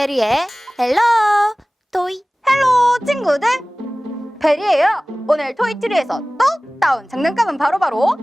베리의 헬로 토이 헬로 친구들. 베리예요. 오늘 토이트리에서 또 따온 장난감은 바로바로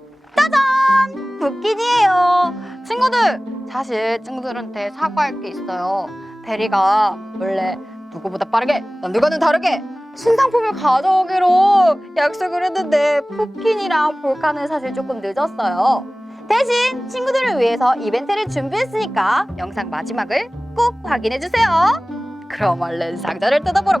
짜잔! 붓기니에요. 친구들 사실 친구들한테 사과할 게 있어요. 베리가 원래 누구보다 빠르게 남들과는 다르게 신상품을 가져오기로 약속을 했는데 푸킨이랑 볼카는 사실 조금 늦었어요. 대신 친구들을 위해서 이벤트를 준비했으니까 영상 마지막을 꼭 확인해 주세요 그럼 얼른 상자를 뜯어보러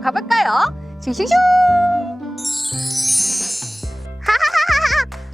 가볼까요? 싱싱슝!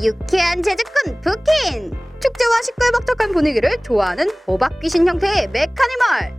유쾌한 제주꾼 부킨! 축제와 시끌벅적한 분위기를 좋아하는 호박 귀신 형태의 메카니멀!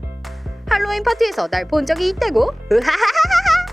할로윈 파티에서 날 본 적이 있다고? 으하하하하!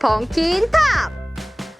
펑킨 탑!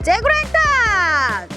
제구렌탄!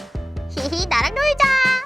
히히 나랑 놀자 짠!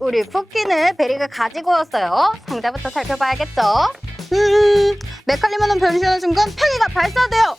우리 푸키는 베리가 가지고 왔어요. 상자부터 살펴봐야겠죠? 음, 메칼리모는 변신하는 순간 팽이가 발사돼요.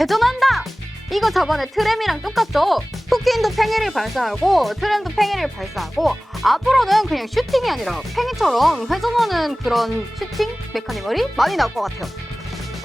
회전한다! 이거 저번에 트램이랑 똑같죠? 푸키인도 팽이를 발사하고 트램도 팽이를 발사하고 앞으로는 그냥 슈팅이 아니라 팽이처럼 회전하는 그런 슈팅 메카니멀이 많이 나올 것 같아요.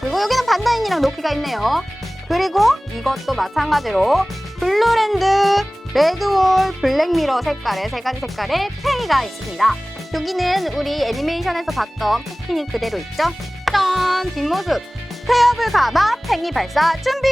그리고 여기는 반다인이랑 로키가 있네요. 그리고 이것도 마찬가지로 블루랜드, 레드월, 블랙미러 색깔의 세 가지 색깔의 팽이가 있습니다. 여기는 우리 애니메이션에서 봤던 푸킨이 그대로 있죠? 짠! 뒷모습! 태엽을 감아 팽이 발사 준비!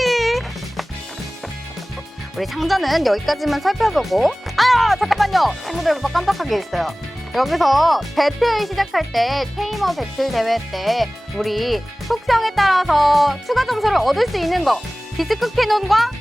우리 상자는 여기까지만 살펴보고 아 잠깐만요! 친구들 깜빡하게 있어요. 여기서 배틀 시작할 때 테이머 배틀 대회 때 우리 속성에 따라서 추가 점수를 얻을 수 있는 거 디스크 캐논과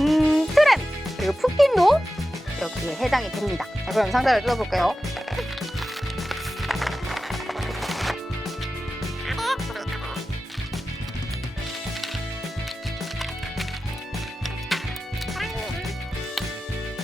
음, 트램 그리고 푸킨도 여기에 해당이 됩니다. 자, 그럼 상자를 뜯어볼게요.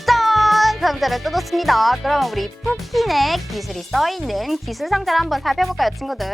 짠! 상자를 뜯었습니다. 그럼 우리 푸킨의 기술이 써있는 기술 상자를 한번 살펴볼까요, 친구들?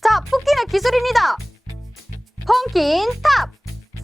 자, 푸킨의 기술입니다. 펑킨 탑!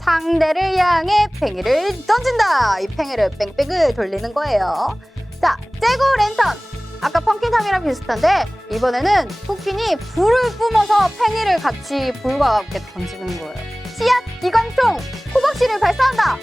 상대를 향해 팽이를 던진다. 이 팽이를 뺑뺑을 돌리는 거예요. 자, 째고 랜턴. 아까 펑킨탕이랑 비슷한데 이번에는 쿠킨이 불을 뿜어서 팽이를 같이 불과 함께 던지는 거예요. 씨앗 기관총 호박씨를 발사한다.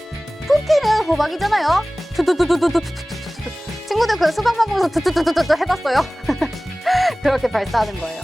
쿠키는 호박이잖아요. 두두두두두두 친구들 그 수강 방송에서 두두두두두 해봤어요. 그렇게 발사하는 거예요.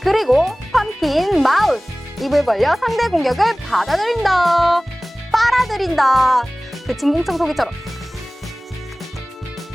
그리고 펌킨 마우스. 입을 벌려 상대 공격을 받아들인다. 빨아들인다. 그 진공청 소기처럼.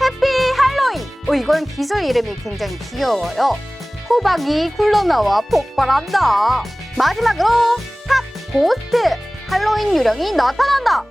해피 할로윈. 어 이건 기술 이름이 굉장히 귀여워요. 호박이 굴러나와 폭발한다. 마지막으로 탑 고스트. 할로윈 유령이 나타난다.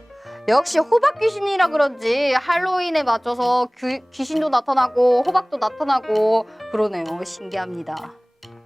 역시 호박 귀신이라 그런지 할로윈에 맞춰서 귀, 귀신도 나타나고 호박도 나타나고 그러네요. 신기합니다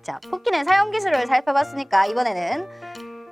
자, 푸킨의 사용 기술을 살펴봤으니까 이번에는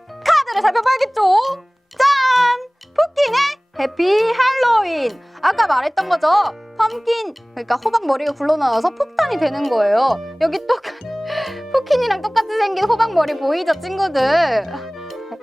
카드를 살펴봐야겠죠? 짠! 푸킨의 해피 할로윈! 아까 말했던 거죠? 펌킨, 그러니까 호박 머리가 굴러나와서 폭탄이 되는 거예요. 여기 똑같, 푸킨이랑 똑같이 생긴 호박 머리 보이죠, 친구들?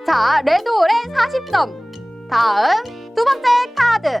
자, 레드홀의 40점. 다음, 두 번째 카드.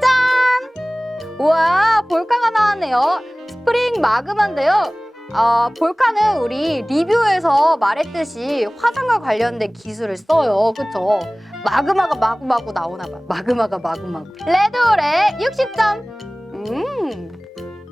짠! 우와, 볼카가 나왔네요. 스프링 마그마인데요. 아, 볼카는 우리 리뷰에서 말했듯이 화산과 관련된 기술을 써요. 그쵸? 마그마가 마구마구 나오나 봐. 마그마가 마구마구. 레드홀의 60점. 음.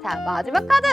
자, 마지막 카드.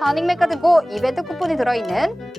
파닉맥 카드 고 이벤트 쿠폰이 들어있는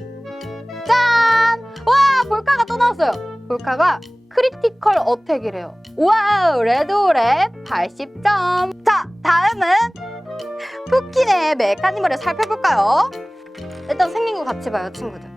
짠! 와, 볼카가 또 나왔어요. 볼카가 크리티컬 어택이래요. 와우, 레드홀의 80점. 자, 다음은 푸킨의 메카니멀을 살펴볼까요? 일단 생긴 거 같이 봐요, 친구들.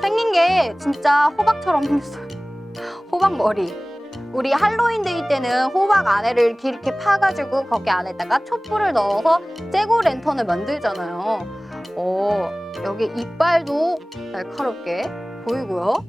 생긴 게 진짜 호박처럼 생겼어요. 호박 머리. 우리 할로윈 데이 때는 호박 안에를 이렇게 파가지고 거기 안에다가 촛불을 넣어서 재고 랜턴을 만들잖아요. 어, 여기 이빨도 날카롭게 보이고요.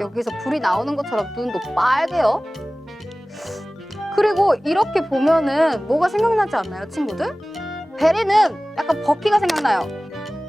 여기서 불이 나오는 것처럼 눈도 빨개요. 그리고 이렇게 보면은 뭐가 생각나지 않나요, 친구들? 베리는 약간 버키가 생각나요.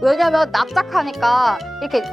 왜냐면 납작하니까 이렇게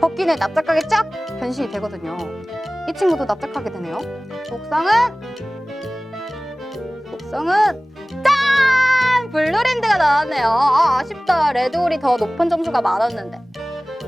벗기는 납작하게 쫙 변신이 되거든요. 이 친구도 납작하게 되네요. 속성은 속성은 짠! 블루랜드가 나왔네요. 아, 아쉽다. 레드홀이 더 높은 점수가 많았는데.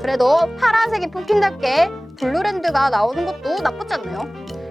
그래도 파란색이 푸킨답게 블루랜드가 나오는 것도 나쁘지 않네요.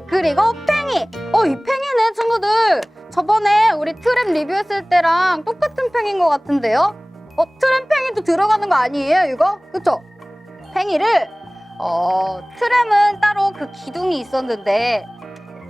그리고 팽이! 어, 이 팽이는 친구들 저번에 우리 트램 리뷰했을 때랑 똑같은 팽인 것 같은데요? 어, 트램 팽이도 들어가는 거 아니에요, 이거? 그쵸? 팽이를 어, 트램은 따로 그 기둥이 있었는데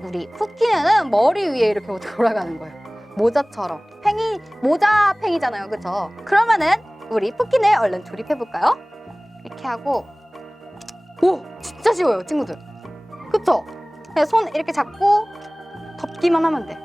우리 푸키네는 머리 위에 이렇게 돌아가는 거예요. 모자처럼. 팽이, 모자 팽이잖아요. 그쵸? 그러면은 우리 푸키네 얼른 조립해볼까요? 이렇게 하고 오! 진짜 쉬워요, 친구들. 그쵸? 그냥 손 이렇게 잡고 덮기만 하면 돼.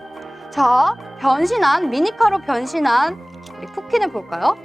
자, 변신한, 미니카로 변신한 우리 푸키네 볼까요?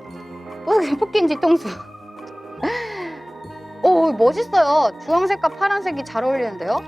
어, 푸키인 뒤통수. 오, 멋있어요. 주황색과 파란색이 잘 어울리는데요?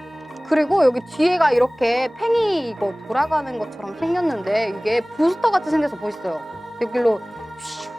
그리고 여기 뒤에가 이렇게 팽이 이거 돌아가는 것처럼 생겼는데 이게 부스터 같이 생겨서 멋있어요. 여기로 슈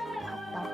나와.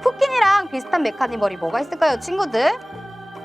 푸킨이랑 비슷한 메카니멀이 뭐가 있을까요, 친구들?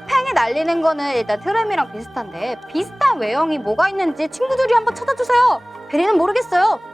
팽이 날리는 거는 일단 트램이랑 비슷한데 비슷한 외형이 뭐가 있는지 친구들이 한번 찾아주세요. 베리는 모르겠어요.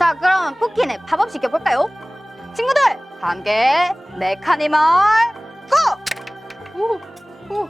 자, 그럼 푸킨의 팝업 시켜볼까요? 친구들, 다 함께 메카니멀 고! 오, 오.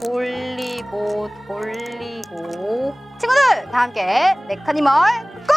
돌리고 돌리고 친구들 다 함께 메카니멀 고!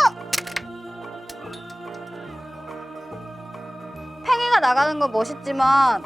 팽이가 나가는 건 멋있지만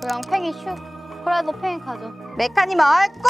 그냥 팽이 슉 그래도 팽이 가죠 메카니멀 고!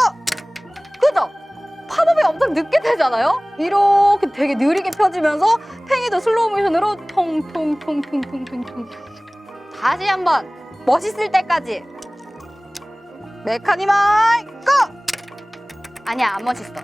그죠? 엄청 늦게 되잖아요? 이렇게 되게 느리게 펴지면서 팽이도 슬로우 모션으로 통통통통통통통 다시 한번 멋있을 때까지. 메카니멀 고! 아니야 안 멋있어.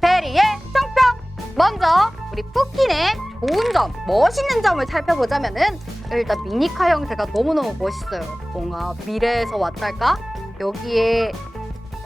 베리의 평평! 먼저 우리 푸킨의 좋은 점 멋있는 점을 살펴보자면은 일단 미니카 형태가 너무너무 멋있어요. 뭔가 미래에서 왔달까? 여기에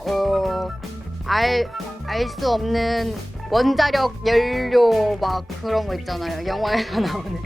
어 알 알 수 없는 원자력 연료 막 그런 거 있잖아요 영화에서 나오는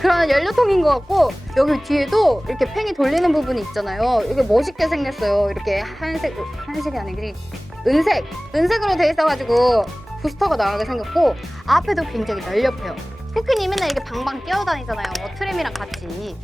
그런 연료통인 것 같고 여기 뒤에도 이렇게 팽이 돌리는 부분이 있잖아요. 이게 멋있게 생겼어요. 이렇게 하얀색, 하얀색이 아니고 은색, 은색으로 돼 있어가지고 부스터가 나가게 생겼고 앞에도 굉장히 날렵해요. 푸킨이 맨날 이렇게 방방 뛰어다니잖아요. 뭐 트램이랑 같이.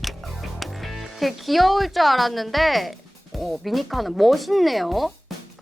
되게 귀여울 줄 알았는데 어, 미니카는 멋있네요.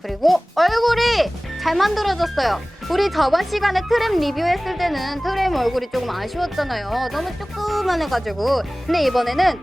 그리고 얼굴이 잘 만들어졌어요. 우리 저번 시간에 트램 리뷰했을 때는 트램 얼굴이 조금 아쉬웠잖아요. 너무 조그만해가지고. 근데 이번에는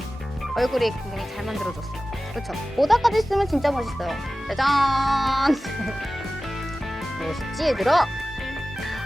얼굴이 굉장히 잘 만들어졌어요. 그렇죠? 모자까지 쓰면 진짜 멋있어요. 짜잔! 멋있지, 얘들아?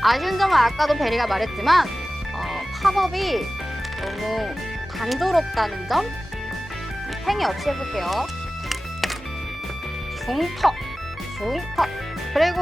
아쉬운 점은 아까도 베리가 말했지만 어, 팝업이 너무 단조롭다는 점? 팽이 없이 해볼게요. 숭턱! 숭턱! 그리고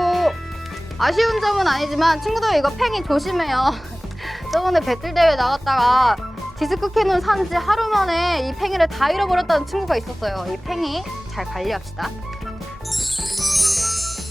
아쉬운 점은 아니지만 친구들 이거 팽이 조심해요. 저번에 배틀 대회 나갔다가 디스크 캐논 산지 하루 만에 이 팽이를 다 잃어버렸다는 친구가 있었어요. 이 팽이 잘 관리합시다.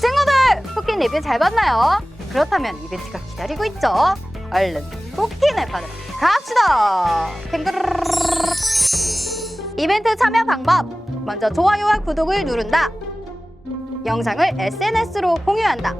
친구들! 포킨 리뷰 잘 봤나요? 그렇다면 이벤트가 기다리고 있죠? 얼른 포킨을 받으러 갑시다! 팽그르르르르. 이벤트 참여 방법! 먼저 좋아요와 구독을 누른다. 영상을 SNS로 공유한다.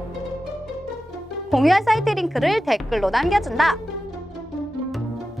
공유한 사이트 링크를 댓글로 남겨준다.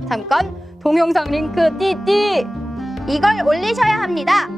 잠깐 동영상 링크 띠띠 이걸 올리셔야 합니다.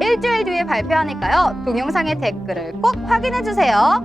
일주일 뒤에 발표하니까요. 동영상의 댓글을 꼭 확인해 주세요.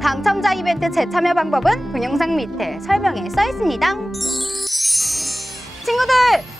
당첨자 이벤트 재참여 방법은 동영상 밑에 설명에 써 있습니다. 친구들,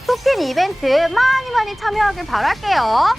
토킨 이벤트 많이 많이 참여하길 바랄게요.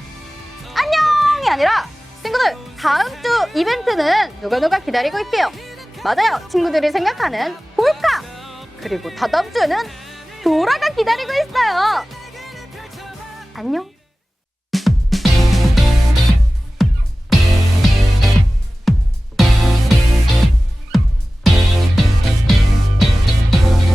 안녕이 아니라 친구들 다음 주 이벤트는 누가 누가 기다리고 있게요. 맞아요. 친구들이 생각하는 볼카. 그리고 다다음 주에는 도라가 기다리고 있어요. 안녕.